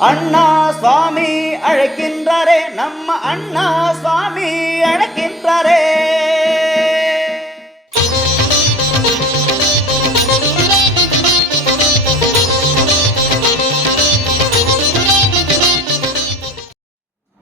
அண்ணா சுவாமி அழைக்கின்றாரே நம்ம அண்ணா சுவாமி அழைக்கின்றாரே.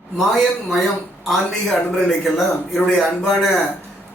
மாயன் மயம் ஆன்மீக அன்பர்களுக்கெல்லாம் என்னுடைய அன்பான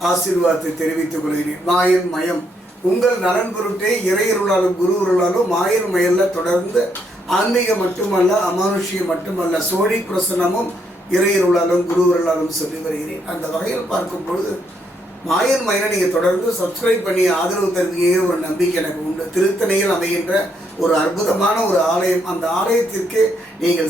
ஆசீர்வாதத்தை தெரிவித்துக் கொள்கிறேன். மாயன் மயம் உங்கள் நலன் பொருட்டே இறையருளாலும் குருவருளாலும் மாயன் மயல்ல தொடர்ந்து ஆன்மீகம் மட்டுமல்ல அமானுஷ்யம் மட்டுமல்ல சோழி பிரசனமும் இறையருளாலும் குருவருளாலும் சொல்லி வருகிறேன். அந்த வகையில் பார்க்கும் பொழுது மாயன் மயனை நீங்கள் தொடர்ந்து சப்ஸ்கிரைப் பண்ணி ஆதரவு தருவீங்க ஒரு நம்பிக்கை எனக்கு உண்டு. திருத்தணியில் அமைகின்ற ஒரு அற்புதமான ஒரு ஆலயம் அந்த ஆலயத்திற்கு நீங்கள்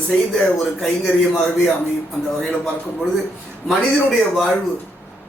செய்த ஒரு கைங்கரியமாகவே அமையும். அந்த வகையில் பார்க்கும் பொழுது மனிதனுடைய வாழ்வு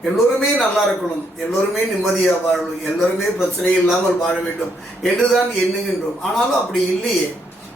எல்லோருமே நல்லா இருக்கணும் எல்லோருமே நிம்மதியாக வாழணும் எல்லோருமே பிரச்சனை இல்லாமல் வாழ வேண்டும் என்றுதான் எண்ணுகின்றோம். ஆனாலும் அப்படி இல்லையே.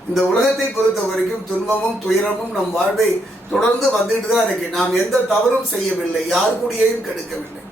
இந்த உலகத்தை பொறுத்த வரைக்கும் துன்பமும் துயரமும் நம் வாழ்வை தொடர்ந்து வந்துட்டு தான் இருக்கு. நாம் எந்த தவறும் செய்யவில்லை. யார் கூடியையும் கெடுக்கவில்லை.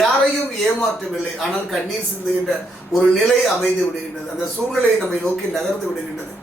யாரையும் ஏமாற்றவில்லை. ஆனால் கண்ணீர் சிந்துகின்ற ஒரு நிலை அமைந்து விடுகின்றது. அந்த சூழ்நிலையை நம்மை நோக்கி நகர்ந்து விடுகின்றது.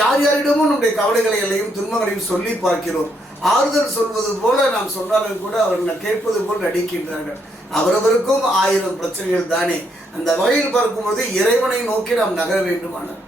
யார் யாரிடமும் நம்முடைய கவலைகளை எல்லையும் துன்பங்களையும் சொல்லி பார்க்கிறோம். ஆறுதல் சொல்வது போல நாம் சொன்னாலும் கூட அவர்கள் கேட்பது போல் நடிக்கின்றார்கள். அவரவருக்கும் ஆயிரம் பிரச்சனைகள் தானே. அந்த வகையில் பார்க்கும்போது இறைவனை நோக்கி நாம் நகர வேண்டுமானால்.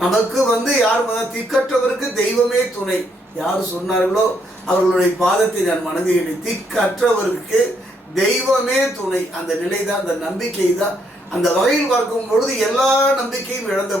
நமக்கு வந்து யார் திக்கற்றவருக்கு தெய்வமே துணை. யார் சொன்னார்களோ அவர்களுடைய பாதத்தை நான் வணங்குகிறேன் திக்கற்றவருக்கு தெய்வமே துணை. அந்த நிலை தான் அந்த நம்பிக்கை தான் அந்த வகையில் பார்க்கும் பொழுது எல்லா நம்பிக்கையும் இழந்த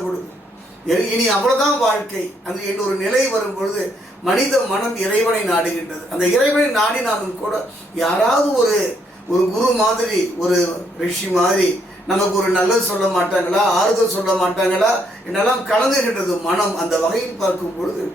இனி- அவ்வளோதான் வாழ்க்கை. அந்த என்ற ஒரு நிலை வரும் பொழுது மனித மனம் இறைவனை நாடுகின்றது. அந்த இறைவனை நாடினாலும் கூட யாராவது ஒரு ஒரு குரு மாதிரி ஒரு ரிஷி மாதிரி நமக்கு ஒரு நல்லது சொல்ல மாட்டாங்களா? ஆறுதல் சொல்ல மாட்டாங்களா? என்னெல்லாம் கலந்துகின்றது மனம். அந்த வகையில் பார்க்கும் பொழுது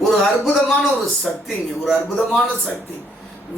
ஒரு அற்புதமான ஒரு சக்திங்க ஒரு அற்புதமான சக்தி.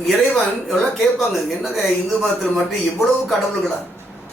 இறைவன் எல்லாம் கேட்பாங்க என்னங்க இந்து மதத்தில் மட்டும் இவ்வளவு கடவுள்களா?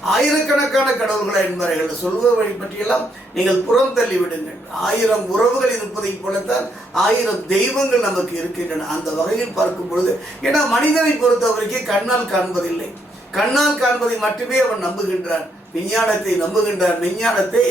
ஆயிரக்கணக்கான கடவுள்களா என்பார்கள் சொல்வதை பற்றியெல்லாம் நீங்கள் புறம் தள்ளி விடுங்கள். ஆயிரம் உறவுகள் இருப்பதைப் போலத்தான் ஆயிரம் தெய்வங்கள் நமக்கு இருக்கின்றன. அந்த வகையில் பார்க்கும் பொழுது ஏன்னா மனிதனை பொறுத்தவரைக்கும் கண்ணால் காண்பதில்லை. கண்ணால் காண்பதை மட்டுமே அவன் நம்புகின்றான். விஞ்ஞானத்தை நம்புகின்றான். விஞ்ஞானத்தை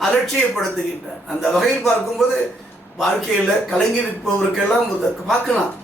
அலட்சியப்படுத்துகின்றான். அந்த வகையில் பார்க்கும்போது வாழ்க்கையில் கலங்கி நிற்பவருக்கெல்லாம் பார்க்கலாம்.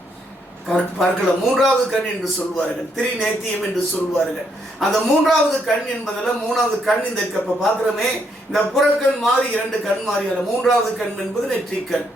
கரெக்ட் பார்க்கலாம். மூன்றாவது கண் என்று சொல்வார்கள். திரிநேத்தியம் என்று சொல்வார்கள். அந்த மூன்றாவது கண் என்பதில் மூணாவது கண் இந்த இப்போ பார்க்குறோமே இந்த புறக்கண் மாறி இரண்டு கண் மாறி மூன்றாவது கண் என்பது நெற்றிக்கண்.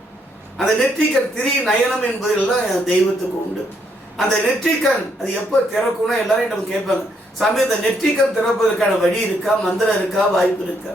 அந்த நெற்றிக்கண் திரி நயனம் என்பதெல்லாம் தெய்வத்துக்கு உண்டு. அந்த நெற்றிக்கண் அது எப்போ திறக்கும்னா எல்லாரும் நம்ம கேட்பாங்க? சாமி அந்த நெற்றிக்கண் திறப்பதற்கான வழி இருக்கா? மந்திரம் இருக்கா? வாய்ப்பு இருக்கா?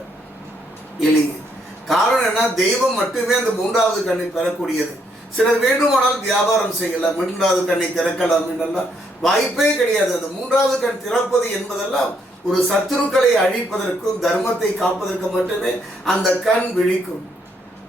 இல்லைங்க. காரணம் என்ன? தெய்வம் மட்டுமே அந்த மூன்றாவது கண்ணை பெறக்கூடியது. சிலர் வேண்டுமானால் வியாபாரம் செய்யலாம் மூன்றாவது கண்ணை திறக்கலாம் என்றெல்லாம். வாய்ப்பே கிடையாது. அந்த மூன்றாவது கண் திறப்பது என்பதெல்லாம் ஒரு சத்துருக்களை அழிப்பதற்கும் தர்மத்தை காப்பதற்கு மட்டுமே அந்த கண் விழிக்கும்.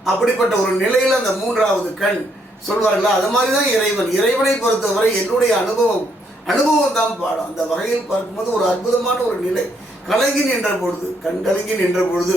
அப்படிப்பட்ட ஒரு நிலையில் அந்த மூன்றாவது கண் சொல்வார்களா அது மாதிரி தான் இறைவன். இறைவனை பொறுத்தவரை என்னுடைய அனுபவம் அனுபவம் தான் பாடம். அந்த வகையில் பார்க்கும்போது ஒரு அற்புதமான ஒரு நிலை. கலங்கி நின்ற பொழுது கண் கலங்கி நின்ற பொழுது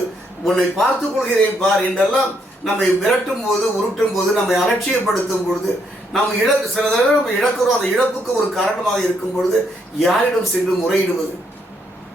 உன்னை பார்த்துக் கொள்கிறேன் பார் என்றெல்லாம் நம்மை விரட்டும் போது உருட்டும் போது நம்மை அலட்சியப்படுத்தும் பொழுது நாம் இழ சில தடவை நம்ம இழக்கிறோம். அந்த இழப்புக்கு ஒரு காரணமாக இருக்கும் பொழுது யாரிடம் சென்று முறையிடுவது?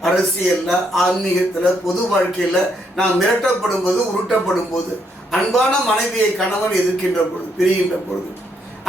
அரசியலில் ஆன்மீகத்தில் பொது வாழ்க்கையில் நாம் மிரட்டப்படும் போது உருட்டப்படும் போது அன்பான மனைவியை கணவன் எதிர்க்கின்ற பொழுது பிரிகின்ற பொழுது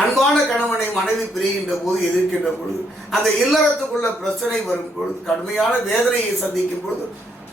அன்பான கணவனை மனைவி பிரிகின்ற போது எதிர்க்கின்ற பொழுது அந்த இல்லறத்துக்குள்ள பிரச்சனை வரும் பொழுது கடுமையான வேதனையை சந்திக்கும் பொழுது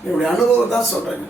என்னுடைய அனுபவம் தான் சொல்றேங்க.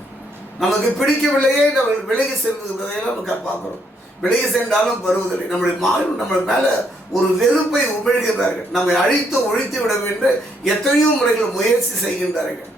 நமக்கு பிடிக்கவில்லையே நம்ம விலகி செல்வதையெல்லாம் நமக்கு பார்க்குறோம். விலகி சென்றாலும் வருவதில்லை. நம்முடைய மாறும் நம்ம மேலே ஒரு வெறுப்பை உமிழ்கிறார்கள் நம்மை அழித்து ஒழித்து விடும் என்று எத்தனையோ முறைகள் முயற்சி செய்கின்றார்கள்.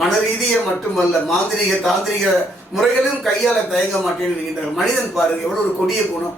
மன ரீதியை மட்டுமல்ல மாந்திரிக தாந்திரிக முறைகளையும் கையால் தயங்க மாட்டேன் என்கின்றார்கள் மனிதன் பாருங்க எவ்வளவு ஒரு கொடிய குணம்.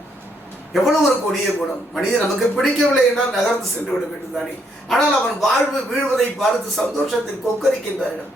எவ்வளவு ஒரு கொடிய குணம். மனிதன் நமக்கு பிடிக்கவில்லை என்றால் நகர்ந்து சென்று விட வேண்டும் தானே ஆனால் அவன் வாழ்வு வீழ்வதை பார்த்து சந்தோஷத்தில் கொக்கரிக்கின்றார்கள்.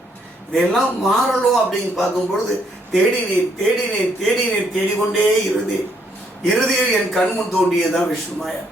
இதெல்லாம் மாறணும் அப்படின்னு பார்க்கும் பொழுது தேடினேன் தேடினேன் தேடினேன் தேடிக்கொண்டே இருந்தேன். இறுதியில் என் கண்முன் தோன்றியதுதான் விஷ்ணுமாயா.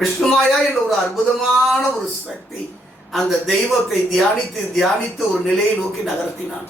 விஷ்ணுமாயா என்ற ஒரு அற்புதமான ஒரு சக்தி. அந்த தெய்வத்தை தியானித்து தியானித்து ஒரு நிலையை நோக்கி நகர்த்தினான்.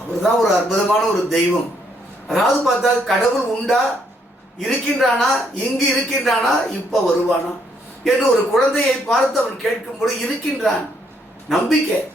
அவர்தான் ஒரு அற்புதமான ஒரு தெய்வம். அதாவது பார்த்தா கடவுள் உண்டா? இருக்கின்றானா? இங்கு இருக்கின்றானா? இப்போ வருவானா? என்று ஒரு குழந்தையை பார்த்து அவன் கேட்கும்போது இருக்கின்றான். நம்பிக்கை.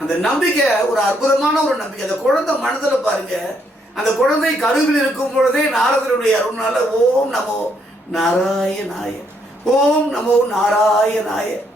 அந்த நம்பிக்கை ஒரு அற்புதமான ஒரு நம்பிக்கை. அந்த குழந்தை மனதில் பாருங்க. அந்த குழந்தை கருவில் இருக்கும் பொழுதே நாரதனுடைய அருள்னால ஓம் நமோ நாராயணாய ஓம் நமோ நாராயணாய.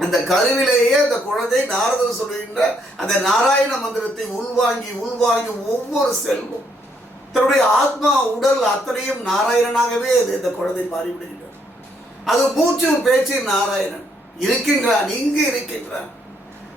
அந்த கருவிலேயே அந்த குழந்தை நாரதர் சொல்கின்ற அந்த நாராயண மந்திரத்தை உள்வாங்கி உள்வாங்கி ஒவ்வொரு செல்வம். தன்னுடைய ஆத்மா உடல் அத்தனையும் நாராயணனாகவே அது இந்த குழந்தை மாறிவிடுகின்றது. அது மூச்சும் பேச்சு நாராயணன். இருக்கின்றான் இங்கு இருக்கின்றான்.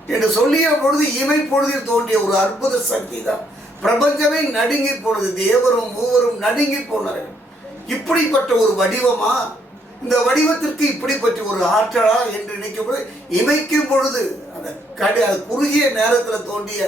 என்று சொல்லிய பொழுது இமை பொழுதில் தோன்றிய ஒரு அற்புத சக்தி தான் பிரபஞ்சமே நடுங்கி போனது தேவரும் மூவரும் நடுங்கி போனார்கள். இப்படிப்பட்ட ஒரு வடிவமா இந்த வடிவத்திற்கு இப்படிப்பட்ட ஒரு ஆற்றலா என்று நினைக்கும் பொழுது இமைக்கும் பொழுது அந்த கடி அது குறுகிய நேரத்தில் தோன்றிய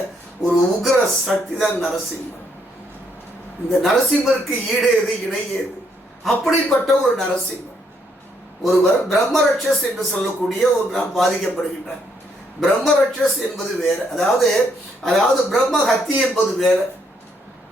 ஒரு உக்ர சக்தி தான் நரசிம்மன். இந்த நரசிம்மருக்கு ஈடேது இணையது அப்படிப்பட்ட ஒரு நரசிம்மன். ஒருவர் பிரம்மரட்சஸ் என்று சொல்லக்கூடிய ஒரு பாதிக்கப்படுகின்றார். பிரம்மரட்சஸ் என்பது வேற. அதாவது அதாவது பிரம்ம ஹத்தி என்பது வேற.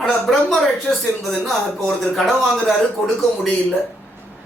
ஆனால் பிரம்மரட்சஸ் என்பதுன்னா இப்போ ஒருத்தர் கடன் வாங்குறாரு கொடுக்க முடியல.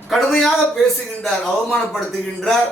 கடுமையாக பேசுகின்றார் அவமானப்படுத்துகின்றார்.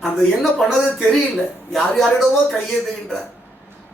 அந்த என்ன பண்ணது தெரியல. யார் யாரிடமோ கையேந்துகின்றார்.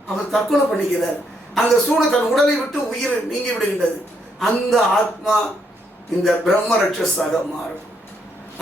அவர் தற்கொலை பண்ணிக்கிறார். அந்த சூடு தன் உடலை விட்டு உயிர் நீங்கி விடுகின்றது. அந்த ஆத்மா இந்த பிரம்ம ரட்சஸாக மாறும்.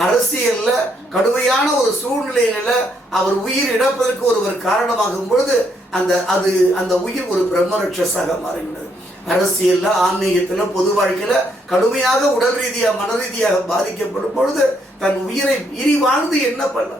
அரசியல்ல கடுமையான ஒரு சூழ்நிலையில அவர் உயிர் இழப்பதற்கு ஒருவர் காரணமாகும் பொழுது அந்த அது அந்த உயிர் ஒரு பிரம்ம ரட்சஸாக மாறுகின்றது. அரசியலில் ஆன்மீகத்தில் பொது வாழ்க்கையில் கடுமையாக உடல் ரீதியாக மன ரீதியாக பாதிக்கப்படும் பொழுது தன் உயிரை இனி வாழ்ந்து என்ன பண்ண?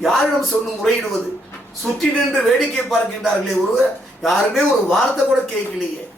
யாரிடம் சொல்லும் முறையிடுவது? சுற்றி நின்று வேடிக்கை பார்க்கின்றார்களே ஒருவர் யாருமே ஒரு வார்த்தை கூட கேட்கலையே.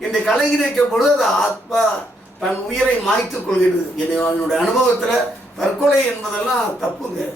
இந்த கலங்கி பொழுது அது ஆத்மா தன் உயிரை மாய்த்து கொள்கிறது என்னை- என்னுடைய அனுபவத்தில் தற்கொலை என்பதெல்லாம் தப்புங்க.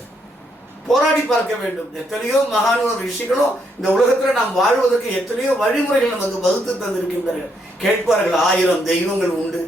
போராடி பார்க்க வேண்டும். எத்தனையோ மகான்களும் ரிஷிகளும் இந்த உலகத்தில் நாம் வாழ்வதற்கு எத்தனையோ வழிமுறைகள் நமக்கு வகுத்து தந்திருக்கின்றார்கள் கேட்பார்கள் ஆயிரம் தெய்வங்கள் உண்டு.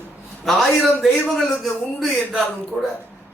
ஆயிரம் தெய்வங்கள் இங்கு உண்டு என்றாலும் கூட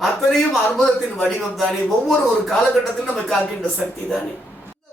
அத்தனையும் அற்புதத்தின் வடிவம் தானே. ஒவ்வொரு ஒரு காலகட்டத்தில் நம்ம காக்கின்ற சக்தி தானே.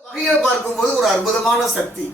வகையை பார்க்கும்போது ஒரு அற்புதமான சக்தி.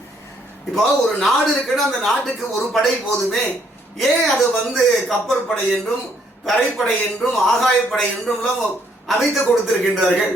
இப்போ ஒரு நாடு இருக்குன்னா அந்த நாட்டுக்கு ஒரு படை போதுமே. ஏன் அது வந்து கப்பல் படை என்றும் தரைப்படை என்றும் ஆகாயப்படை என்றும்லாம் அமைத்து கொடுத்திருக்கின்றார்கள்?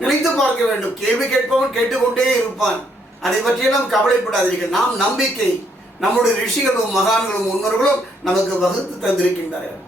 நினைத்து பார்க்க வேண்டும். கேள்வி கேட்பவன் கேட்டுக்கொண்டே இருப்பான். அதை பற்றியெல்லாம் கவலைப்படாதீர்கள் நாம் நம்பிக்கை நம்முடைய ரிஷிகளும் மகான்களும் முன்னோர்களும் நமக்கு வகுத்து தந்திருக்கின்றார்கள்.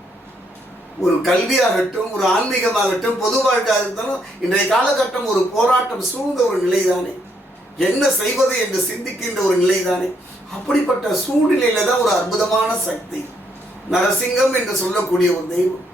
ஒரு கல்வியாகட்டும் ஒரு ஆன்மீகமாகட்டும் பொது வாழ்க்கையாக இருந்தாலும் இன்றைய காலகட்டம் ஒரு போராட்டம் சூழ்ந்த ஒரு நிலைதானே. என்ன செய்வது என்று சிந்திக்கின்ற ஒரு நிலைதானே. அப்படிப்பட்ட சூழ்நிலையில தான் ஒரு அற்புதமான சக்தி. நரசிங்கம் என்று சொல்லக்கூடிய ஒரு தெய்வம்.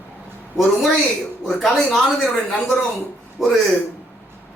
ஒரு முறை ஒரு கலை நானும் என்னுடைய நண்பரும் ஒரு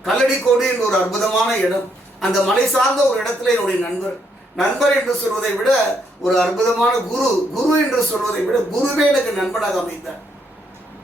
கல்லடிக்கோடு என்ற ஒரு அற்புதமான இடம். அந்த மலை சார்ந்த ஒரு இடத்துல என்னுடைய நண்பர். நண்பர் என்று சொல்வதை விட ஒரு அற்புதமான குரு குரு என்று சொல்வதை விட குருவே எனக்கு நண்பனாக அமைந்தார்.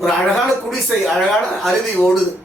ஒரு அழகான குடிசை அழகான அருவி ஓடுது.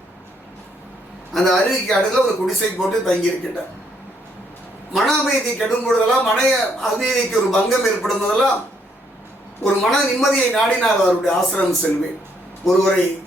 அந்த அருவிக்கு அடுத்துல ஒரு குடிசை போட்டு தங்கி மன அமைதி கெடும் பொழுதெல்லாம் மன அமைதிக்கு ஒரு பங்கம் ஏற்படும் போதெல்லாம் ஒரு மன நிம்மதியை நாடி நான் அவருடைய ஆசிரமம் செல்வேன். ஒருவரை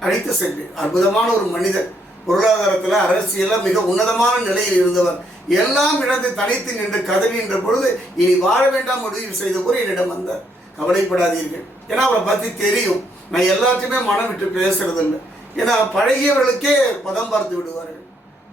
அழைத்து செல்வேன். அற்புதமான ஒரு மனிதர். பொருளாதாரத்தில் அரசியலில் மிக உன்னதமான நிலையில் இருந்தவர் எல்லாம் இழந்து தனித்து நின்று கதறின்ற பொழுது இனி வாழ வேண்டாம் முடிவு செய்த போது என்னிடம் வந்தார். கவலைப்படாதீர்கள். ஏன்னா அவரை பற்றி தெரியும். நான் எல்லாத்தையுமே மனம் விட்டு பேசுறதில்லை ஏன்னா பழகியவர்களுக்கே பதம் பார்த்து விடுவார்கள்.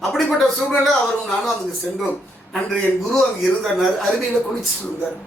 அப்படிப்பட்ட சூழ்நிலை அவரும் நானும் அங்கே சென்றோம். அன்று என் குரு அங்கே இருந்தார். அருவியில் குளிச்சுட்டு இருந்தார்.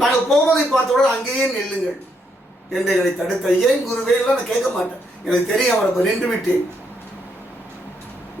நாங்கள் போவதை பார்த்தவுடன் அங்கேயே நில்லுங்கள். என்று என்னை தடுத்த ஏன் குருவே? எல்லாம் நான் கேட்க மாட்டேன். எனக்கு தெரியும் அவரை நின்று விட்டேன்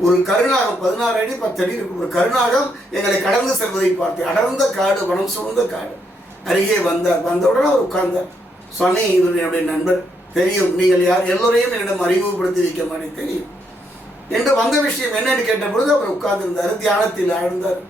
ஒரு கருணாகம் பதினாறு அடி பத்து அடி இருக்கும். ஒரு கருணாகம் எங்களை கடந்து செல்வதை பார்த்து அடர்ந்த காடு வனம் சூழ்ந்த காடு. அருகே வந்தார் வந்தவுடன் அவர் உட்கார்ந்தார். சுவாமி இவர் என்னுடைய நண்பர். தெரியும். நீங்கள் யார்? எல்லோரையும் என்னிடம் அறிமுகப்படுத்தி வைக்க மாட்டேன். தெரியும். என்று வந்த விஷயம் என்னன்னு கேட்ட பொழுது அவர் உட்கார்ந்திருந்தார். தியானத்தில் ஆழ்ந்தார்.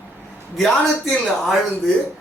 தியானத்தில் ஆழ்ந்து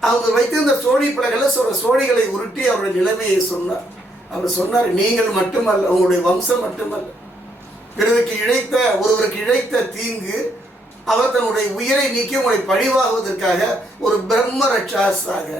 அவங்க வைத்திருந்த சோழி பிள்ளைகளை சொல்ற சோழிகளை உருட்டி அவருடைய நிலைமையை சொன்னார். அவர் சொன்னார் நீங்கள் மட்டுமல்ல உங்களுடைய வம்சம் மட்டுமல்ல. பிறருக்கு இழைத்த ஒருவருக்கு இழைத்த தீங்கு அவர் தன்னுடைய உயிரை நீக்கி உங்களை பழிவாகுவதற்காக ஒரு பிரம்ம ரட்சாஸாக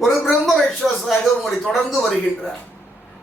ஒரு பிரம்ம ரட்சாஸாக உங்களை தொடர்ந்து வருகின்றார்.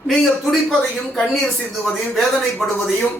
நீங்கள் துடிப்பதையும் கண்ணீர் சிந்துவதையும் வேதனைப்படுவதையும்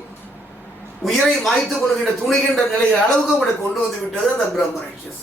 உயிரை மாய்த்து கொள்கின்ற துணிகின்ற நிலையில் அளவுக்கு உங்களை கொண்டு வந்து விட்டது அந்த பிரம்ம ரட்சஸ்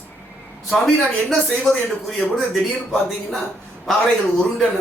சுவாமி நான் என்ன செய்வது என்று கூறிய பொழுது திடீர்னு பார்த்தீங்கன்னா பாறைகள் உருண்டன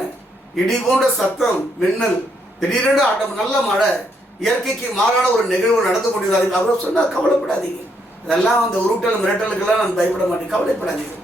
இடி போன்ற சத்தம் மின்னல் திடீரென்று ஆட்டம் நல்ல மழை இயற்கைக்கு மாறான ஒரு நிகழ்வு நடந்து கொண்டிருந்தார்கள் அவர் சொன்னால் கவலைப்படாதீங்க. இதெல்லாம் அந்த உருட்டல் மிரட்டலுக்கெல்லாம் நான் பயப்பட மாட்டேன். கவலைப்படாதீங்க.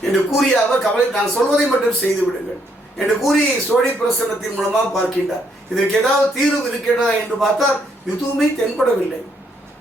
என்று கூறிய அவர் கவலை நான் சொல்வதை மட்டும் செய்து விடுங்கள். என்று கூறி சோழி பிரசன்னத்தின் மூலமாக பார்க்கின்றார். இதற்கு ஏதாவது தீர்வு இருக்கிறதா என்று பார்த்தால் எதுவுமே தென்படவில்லை.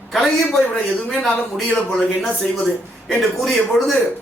கலங்கி போய்விட எதுவுமே நான் முடியல போல. என்ன செய்வது? என்று கூறிய பொழுது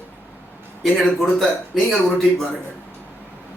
என்னிடம் கொடுத்த நீங்கள் உருட்டி பாருங்கள்.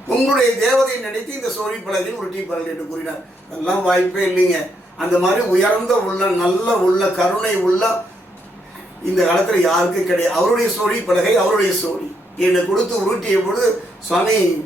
உங்களுடைய தேவதை நினைத்து இந்த சோழி பலகையில் உருட்டி பழகி என்று கூறினார். அதெல்லாம் வாய்ப்பே இல்லைங்க. அந்த மாதிரி உயர்ந்த உள்ள நல்ல உள்ள கருணை உள்ள இந்த காலத்தில் யாருக்கும் கிடையாது. அவருடைய சோழி பலகை அவருடைய சோழி. என்னை கொடுத்து உருட்டிய பொழுது சுவாமி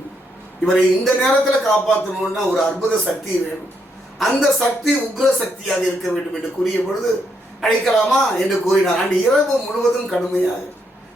இவரை இந்த நேரத்தில் காப்பாற்றணும்னா ஒரு அற்புத சக்தி வேணும். அந்த சக்தி உக்ர சக்தியாக இருக்க வேண்டும் என்று கூறிய பொழுது அழைக்கலாமா? என்று கூறினார். அன்று இரவு முழுவதும் கடுமையாக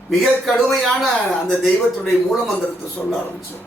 மிக கடுமையான அந்த தெய்வத்துடைய மூலமந்திரத்தை சொல்ல ஆரம்பிச்சோம்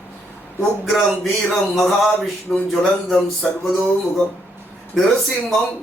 உக்ரம் வீரம் மகாவிஷ்ணு ஜுலந்தம் சர்வதோ முகம். நிரசிம்மம்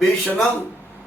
பீஷணம்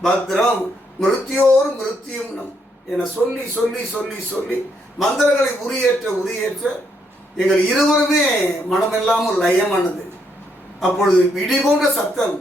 பத்ரம் மிருத்தியோர் மிருத்தியும் நம் என சொல்லி சொல்லி சொல்லி சொல்லி மந்திரங்களை உரியேற்ற உரியேற்ற எங்கள் இருவருமே மனமெல்லாமல் லயமானது. அப்பொழுது இடி போன்ற சத்தம்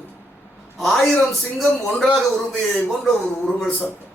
ஆயிரம் சிங்கம் ஒன்றாக உருமையை போன்ற ஒரு உருமல் சத்தம்.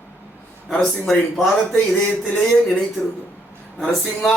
நரசிம்மரின் பாதத்தை இதயத்திலேயே நினைத்திருந்தோம். நரசிம்மா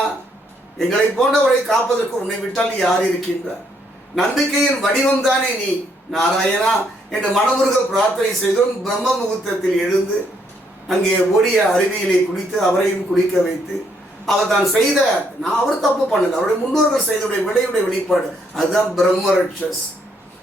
எங்களை போன்றவரை காப்பதற்கு உன்னை விட்டால் யார் இருக்கின்றார்? நம்பிக்கையின் வடிவம் தானே நீ நாராயணா என்று மனமுருக பிரார்த்தனை செய்தும் பிரம்ம முகூர்த்தத்தில் எழுந்து அங்கே ஓடிய அருவியிலே குளித்து அவரையும் குளிக்க வைத்து அவர் தான் செய்த நான் அவர் தப்பு பண்ணல அவருடைய முன்னோர்கள் செய்தவுடைய விடையுடைய வெளிப்பாடு அதுதான் பிரம்மரட்சஸ்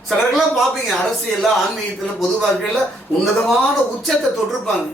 சிலர்கள்லாம் பார்ப்பீங்க அரசியல்ல ஆன்மீகத்தில் பொது வாழ்க்கையில் உன்னதமான உச்சத்தை தொட்டிருப்பாங்க.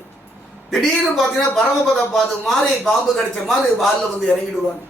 திடீர்னு பார்த்தீங்கன்னா பரமபத பாது மாதிரி பாம்பு கடிச்ச மாதிரி வாலில் வந்து இறங்கிடுவாங்க.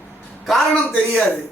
காரணம் தெரியாது.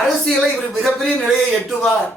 அரசியலை இவர் மிகப்பெரிய நிலையை எட்டுவார்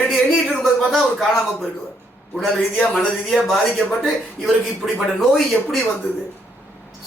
என்று எண்ணிட்டு இருக்கும்போது பார்த்தா அவர் காணாமல் போயிடுவார் உடல் ரீதியாக மன ரீதியாக பாதிக்கப்பட்டு இவருக்கு இப்படிப்பட்ட நோய் எப்படி வந்தது?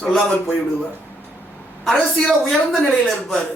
சொல்லாமல் போய்விடுவார். அரசியல உயர்ந்த நிலையில் இருப்பார்.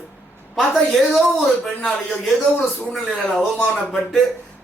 பார்த்தா ஏதோ ஒரு பெண்ணாலேயோ ஏதோ ஒரு சூழ்நிலையால் அவமானப்பட்டு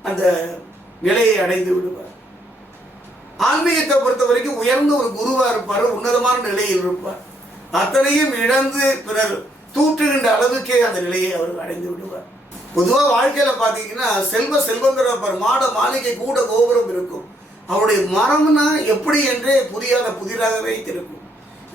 அந்த நிலையை அடைந்து விடுவார். ஆன்மீகத்தை பொறுத்த வரைக்கும் உயர்ந்த ஒரு குருவாக இருப்பார் உன்னதமான நிலையில் இருப்பார். அத்தனையும் இழந்து பிறர் தூற்றுகின்ற அளவுக்கே அந்த நிலையை அவர் அடைந்து விடுவார். பொதுவாக வாழ்க்கையில் பார்த்தீங்கன்னா செல்வ செல்வங்கிற மாட மாளிகை கூட கோபுரம் இருக்கும். அவருடைய மரம்னா எப்படி என்றே புரியாத புதிராகவே இருக்கும்.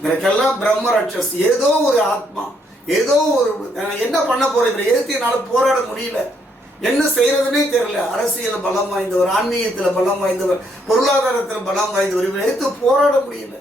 இதற்கெல்லாம் பிரம்ம ராட்சஸ் ஏதோ ஒரு ஆத்மா ஏதோ ஒரு என்ன பண்ண போறேன்? இவரை எதிர்த்து என்னால் போராட முடியல? என்ன செய்யறதுனே தெரியல. அரசியல் பலம் வாய்ந்தவர் ஆன்மீகத்தில் பலம் வாய்ந்தவர் பொருளாதாரத்தில் பலம் வாய்ந்தவர் இவரை எதிர்த்து போராட முடியல.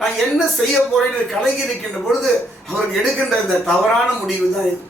நான் என்ன செய்ய போறேன்னு கலகி இருக்கின்ற பொழுது அவருக்கு எடுக்கின்ற இந்த தவறான முடிவு தான் இது.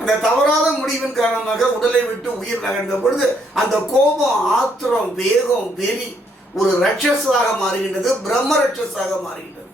அந்த தவறாத முடிவின் காரணமாக உடலை விட்டு உயிர் நகர்ந்த பொழுது அந்த கோபம் ஆத்திரம் வேகம் வெறி ஒரு ரட்சஸாக மாறுகின்றது பிரம்ம ரட்சஸாக மாறுகின்றது.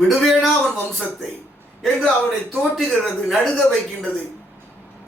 விடுவேனா அவன் வம்சத்தை என்று அவனை தோற்றுகிறது நடுங்க வைக்கின்றது.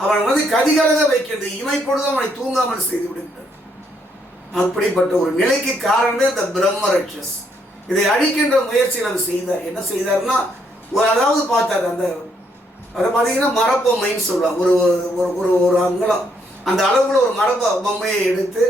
அவன் வந்து கதிகலக வைக்கின்றது. இமைப்பொழுது அவனை தூங்காமல் செய்து விடுகின்றது. அப்படிப்பட்ட ஒரு நிலைக்கு காரணமே அந்த பிரம்ம ரட்சஸ். இதை அழிக்கின்ற முயற்சியில் அவர் செய்தார். என்ன செய்தார்னா ஒரு அதாவது பார்த்தார் அந்த அதை பார்த்தீங்கன்னா மரப்பொம்மைன்னு சொல்லுவாங்க. ஒரு ஒரு ஒரு ஒரு அங்கலம். அந்த அளவில் ஒரு மரப பொம்மையை எடுத்து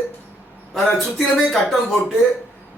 அதை சுற்றிலுமே கட்டம் போட்டு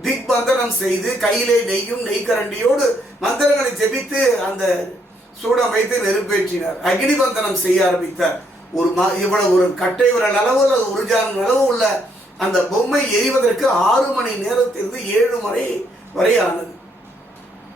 திக்பந்தனம் செய்து கையிலே நெய்யும் நெய்க்கரண்டியோடு மந்திரங்களை ஜெபித்து அந்த சூடம் வைத்து நெருப்பேற்றினார். அக்னிபந்தனம் செய்ய ஆரம்பித்தார். ஒரு ம இவ்வளவு ஒரு கட்டை விரல் அளவு அல்லது ஒரு ஜான் அளவு உள்ள அந்த பொம்மை எரிவதற்கு ஆறு மணி நேரத்திலிருந்து ஏழு மணி வரையானது.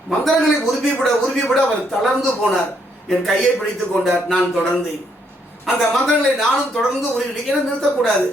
மந்திரங்களை உருவிவிட உருவிவிட அவர் தளர்ந்து போனார். என் கையை பிடித்துக் கொண்டார் நான் தொடர்ந்தேன். அந்த மந்திரங்களை நானும் தொடர்ந்து உருவிடுகிறேன் நிறுத்தக்கூடாது.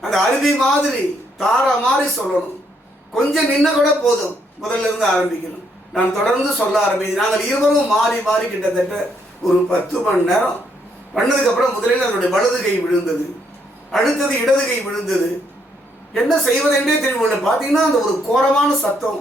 அந்த அருவி மாதிரி தாரா மாதிரி சொல்லணும். கொஞ்சம் நின்ன கூட போதும். முதல்ல இருந்து ஆரம்பிக்கணும். நான் தொடர்ந்து சொல்ல ஆரம்பித்தேன். நாங்கள் இருவரும் மாறி மாறி கிட்டத்தட்ட ஒரு பத்து மணி நேரம். பண்ணதுக்கப்புறம் முதலில் அதனுடைய வலது கை விழுந்தது. அடுத்தது இடது கை விழுந்தது. என்ன செய்வதென்றே தெரியவில்லை பார்த்தீங்கன்னா அந்த ஒரு கோரமான சத்தம்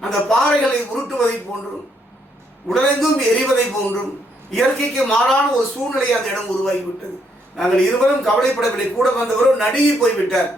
அந்த பாறைகளை உருட்டுவதை போன்றும் உடலெங்கும் எரிவதை போன்றும் இயற்கைக்கு மாறான ஒரு சூழ்நிலை அந்த இடம் உருவாகிவிட்டது. நாங்கள் இருவரும் கவலைப்படவில்லை. கூட வந்தவரும் நடுங்கி போய்விட்டார்.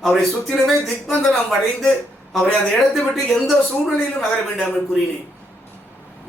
அவரை சுற்றிலுமே திக்பந்தனம் அடைந்து அவரை அந்த இடத்தை விட்டு எந்த சூழ்நிலையிலும் நகர வேண்டாம் என்று கூறினேன்.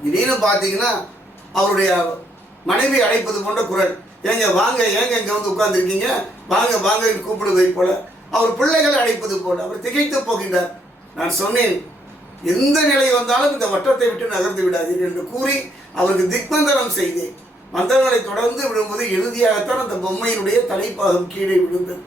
திடீர்னு பார்த்தீங்கன்னா அவருடைய மனைவி அழைப்பது போன்ற குரல். ஏங்க வாங்க ஏங்க இங்கே வந்து உட்கார்ந்துருக்கீங்க? வாங்க வாங்க கூப்பிடுவதை போல அவர் பிள்ளைகளை அழைப்பது போல் அவர் திகைத்து போகின்றார். நான் சொன்னேன் எந்த நிலை வந்தாலும் இந்த வட்டத்தை விட்டு நகர்ந்து விடாதீர்கள் என்று கூறி அவருக்கு திக்மந்தனம் செய்தேன். மந்திரங்களை தொடர்ந்து விடும்போது இறுதியாகத்தான் அந்த பொம்மையினுடைய தலைப்பாகம் கீழே விழுந்தது.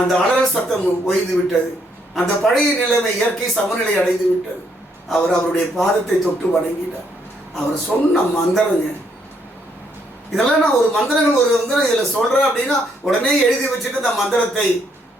அந்த அலறல் சத்தம் ஓய்ந்து விட்டது. அந்த பழைய நிலைமை இயற்கை சமநிலை அடைந்து விட்டது. அவர் அவருடைய பாதத்தை தொட்டு வணங்கினார் அவர் சொன்ன மந்திரங்க இதெல்லாம் நான் ஒரு மந்திரங்கள் ஒரு வந்து இதில் சொல்கிறேன் அப்படின்னா உடனே எழுதி வச்சுட்டு அந்த மந்திரத்தை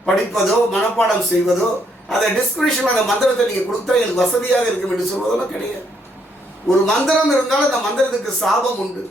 படிப்பதோ மனப்பாடம் செய்வதோ அதை டிஸ்கிரிப்ஷன் அந்த மந்திரத்தை நீங்கள் கொடுத்தா எனக்கு வசதியாக இருக்கும் என்று சொல்வதெல்லாம் கிடையாது. ஒரு மந்திரம் இருந்தாலும் அந்த மந்திரத்துக்கு சாபம் உண்டு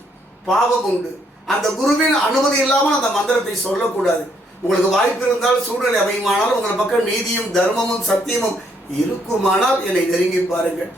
பாவம் உண்டு. அந்த குருவின் அனுமதி இல்லாமல் அந்த மந்திரத்தை சொல்லக்கூடாது. உங்களுக்கு வாய்ப்பு இருந்தால் சூழ்நிலை அமையுமானால் உங்கள் பக்கம் நீதியும் தர்மமும் சத்தியமும் இருக்குமானால் என்னை நெருங்கி பாருங்கள்.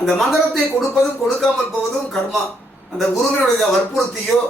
அந்த மந்திரத்தை கொடுப்பதும் கொடுக்காமல் போவதும் கர்மா. அந்த குருவினுடைய வற்புறுத்தியோ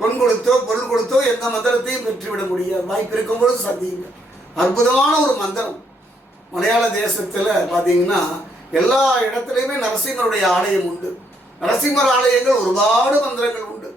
பொன் கொடுத்தோ பொருள் கொடுத்தோ எந்த மந்திரத்தையும் பெற்றுவிட முடியாது. வாய்ப்பு இருக்கும்போது சத்தியுங்க அற்புதமான ஒரு மந்திரம். மலையாள தேசத்தில் பார்த்தீங்கன்னா எல்லா இடத்துலையுமே நரசிம்மருடைய ஆலயம் உண்டு. நரசிம்மர் ஆலயங்கள் ஒருபாடு மந்திரங்கள் உண்டு.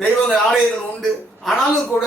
தெய்வ ஆலயங்கள் உண்டு. ஆனாலும் கூட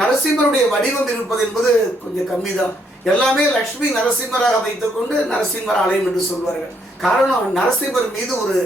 நரசிம்மருடைய வடிவம் இருப்பது என்பது கொஞ்சம் கம்மி தான் எல்லாமே லக்ஷ்மி நரசிம்மராக வைத்துக்கொண்டு நரசிம்மர் ஆலயம் என்று சொல்வார்கள். காரணம் நரசிம்மர் மீது ஒரு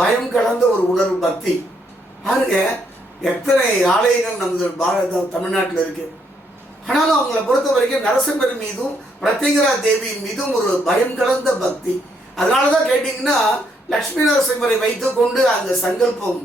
பயம் கலந்த ஒரு உணர்வு பக்தி. பாருங்க எத்தனை ஆலயங்கள் நமது பாரத தமிழ்நாட்டில் இருக்கு? ஆனாலும் அவங்கள பொறுத்த வரைக்கும் நரசிம்மர் மீதும் பிரத்யங்கரா தேவியின் மீதும் ஒரு பயம் கலந்த பக்தி. அதனால தான் கேட்டிங்கன்னா லக்ஷ்மி நரசிம்மரை வைத்துக்கொண்டு அந்த சங்கல்பம்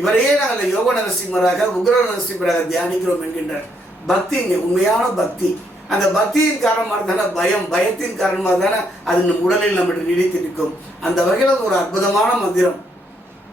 இவரையே நாங்கள் யோக நரசிம்மராக உக்ர நரசிம்மராக தியானிக்கிறோம் என்கின்ற பக்தி இங்கே உண்மையான பக்தி. அந்த பக்தியின் காரணமாக தானே பயம் பயத்தின் காரணமாக தானே அது நம் உடலில் நம்மகிட்ட நீடித்திருக்கும் அந்த வகையில் ஒரு அற்புதமான மந்திரம்.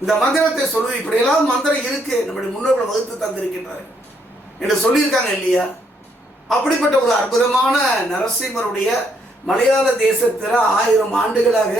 இந்த மந்திரத்தை சொல்லு இப்படியெல்லாம் மந்திரம் இருக்கு நம்முடைய முன்னோர்கள் வகுத்து தந்திருக்கின்றார்கள் என்று சொல்லியிருக்காங்க இல்லையா? அப்படிப்பட்ட ஒரு அற்புதமான நரசிம்மருடைய மலையாள தேசத்தில் ஆயிரம் ஆண்டுகளாக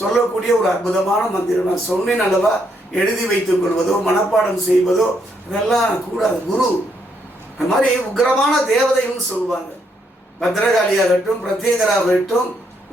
சொல்லக்கூடிய ஒரு அற்புதமான மந்திரம். நான் சொன்னேன் அல்லவா எழுதி வைத்துக் கொள்வதோ மனப்பாடம் செய்வதோ இதெல்லாம் கூடாது. குரு அந்த மாதிரி உக்கிரமான தேவதைகள்னு சொல்லுவாங்க. பத்ரகாளியாகட்டும் பிரத்யேகராகட்டும்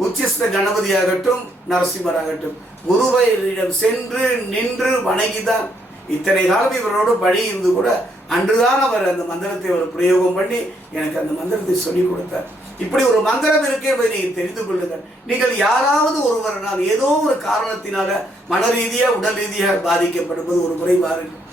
உச்சிஷ்ட கணபதியாகட்டும் நரசிம்மராகட்டும். குருவையிடம் சென்று நின்று வணங்கிதான் இத்தனை காலம் இவரோடு பழி இருந்து கூட அன்றுதான் அவர் அந்த மந்திரத்தை ஒரு பிரயோகம் பண்ணி எனக்கு அந்த மந்திரத்தை சொல்லிக் கொடுத்தார். இப்படி ஒரு மந்திரம் இருக்கு என்பதை நீங்கள் தெரிந்து கொள்ளுங்கள். நீங்கள் யாராவது ஒருவர் நான் ஏதோ ஒரு காரணத்தினால மன ரீதியாக உடல் ரீதியாக பாதிக்கப்படுவது ஒரு முறை பாருங்கள்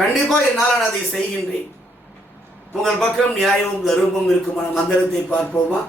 கண்டிப்பாக என்னால் நான் அதை செய்கின்றேன். உங்கள் பக்கம் நியாயமும் தர்மமும் இருக்குமான மந்திரத்தை பார்ப்போமா?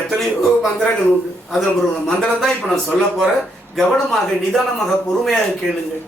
எத்தனையோ மந்திரங்கள் உண்டு. அது ஒரு மந்திரம் தான் இப்போ நான் சொல்ல போகிறேன் கவனமாக நிதானமாக பொறுமையாக கேளுங்கள்.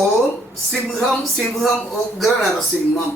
ஓம் சிம்ஹம் சிம்ஹம் உக்ர நரசிம்மம்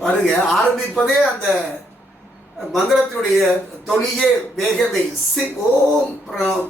பாருங்க ஆரம்பிப்பதே அந்த மந்திரத்தினுடைய தொழியே வேகமே சி ஓம் சிம்ஹம்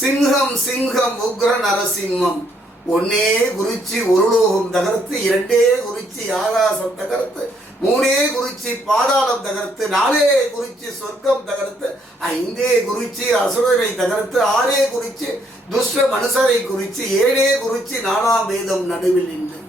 சிம்ஹம் சிங்கம் உக்ர நரசிம்மம் ஒன்னே குறிச்சி ஒரு லோகம் தகர்த்து இரண்டே குறிச்சி ஆகாசம் தகர்த்து மூணே குறிச்சி பாதாளம் தகர்த்து நாலே குறிச்சி சொர்க்கம் தகர்த்து ஐந்தே குறிச்சி அசுரரை தகர்த்து ஆறே குறிச்சி துஷ்ட மனுஷரை குறிச்சி ஏழே குறிச்சி நாலாம் வேதம் நடுவில் நின்று.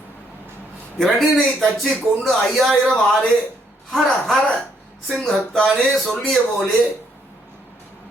இரண்டினை தச்சு கொண்டு ஐயாயிரம் ஆறே ஹர ஹர சிம்ஹத்தானே சொல்லிய போலே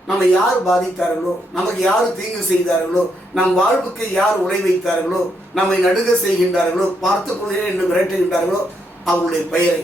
நம்ம யார் பாதித்தார்களோ நமக்கு யார் தீங்கு செய்தார்களோ நம் வாழ்வுக்கு யார் உழை வைத்தார்களோ நம்மை நடுக செய்கின்றார்களோ பார்த்து என்று மிரட்டுகின்றார்களோ அவருடைய பெயரை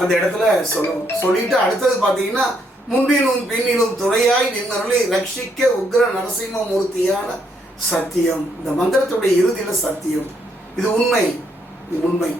அந்த இடத்துல சொல்லணும் சொல்லிட்டு அடுத்தது பார்த்தீங்கன்னா முன்பினும் பின்னிலும் துணையாய் நின்னருளை ரட்சிக்க உக்ர நரசிம்ம மூர்த்தியான சத்தியம். இந்த மந்திரத்துடைய இறுதியில் சத்தியம். இது உண்மை. இது உண்மை.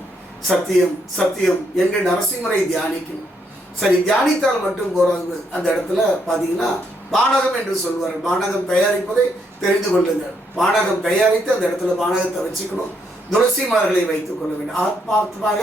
சத்தியம் சத்தியம் என்று நரசிம்மரை தியானிக்கணும். சரி தியானித்தால் மட்டும் போறாது அந்த இடத்துல பார்த்தீங்கன்னா பானகம் என்று சொல்வார்கள் பானகம் தயாரிப்பதை தெரிந்து கொள்ளுங்கள். பானகம் தயாரித்து அந்த இடத்துல பானகத்தை வச்சுக்கணும். துளசிமார்களை வைத்துக் கொள்ள வேண்டும். ஆத்மாத்மாக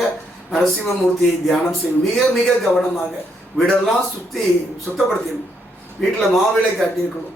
நரசிம்மமூர்த்தியை தியானம் செய்யும் மிக மிக கவனமாக வீடெல்லாம் சுற்றி சுத்தப்படுத்திடணும் வீட்டில் மாவிளை காட்டியிருக்கணும்.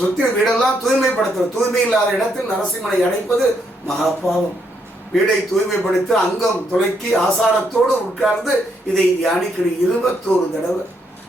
சுற்றி வீடெல்லாம் தூய்மைப்படுத்தணும். தூய்மை இல்லாத இடத்தில் நரசிம்மனை அடைப்பது மகாபாவம் வீடை தூய்மைப்படுத்தி அங்கம் துளைக்கி ஆசாரத்தோடு உட்கார்ந்து இதை தியானிக்கணும் இருபத்தோரு தடவை.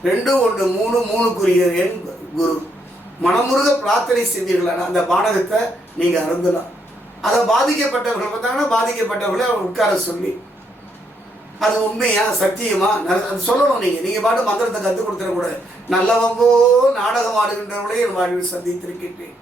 ரெண்டு ஒன்று மூணு மூணுக்குரிய எண் குரு. மனமுருக பிரார்த்தனை செஞ்சீர்களா அந்த பானகத்தை நீங்கள் அருந்தலாம். அதை பாதிக்கப்பட்டவர்கள் பார்த்தாங்கன்னா பாதிக்கப்பட்டவர்களை உட்கார சொல்லி அது உண்மையா சத்தியமா? ந- அது சொல்லணும் நீங்கள் நீங்க பாட்டு மந்திரத்தை கற்றுக் கொடுத்துடக்கூடாது நல்லவங்கோ நாடகம் ஆடுகின்றவர்களே என் வாழ்வில் சந்தித்திருக்கின்றேன்.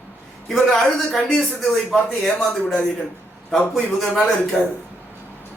இவர்கள் அழுது கண்ணீர் சிந்துவதை பார்த்து ஏமாந்து விடாதீர்கள். தப்பு இவங்க மேலே இருக்காது.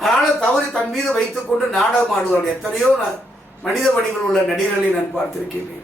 அதனால் தவறி தன் மீது வைத்துக்கொண்டு நாடகம் ஆடுவார்கள். எத்தனையோ ந- மனித வடிவில் உள்ள நடிகர்களை நான் பார்த்திருக்கின்றேன்.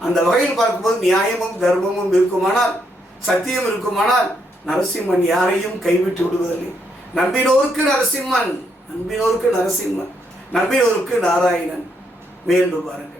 அந்த வகையில் பார்க்கும்போது நியாயமும் தர்மமும் இருக்குமானால் சத்தியம் இருக்குமானால் நரசிம்மன் யாரையும் கைவிட்டு விடுவதில்லை. நம்பினோருக்கு நரசிம்மன் நன்மையோருக்கு நரசிம்மன் நன்மையோருக்கு நாராயணன். மேலும் பாருங்கள்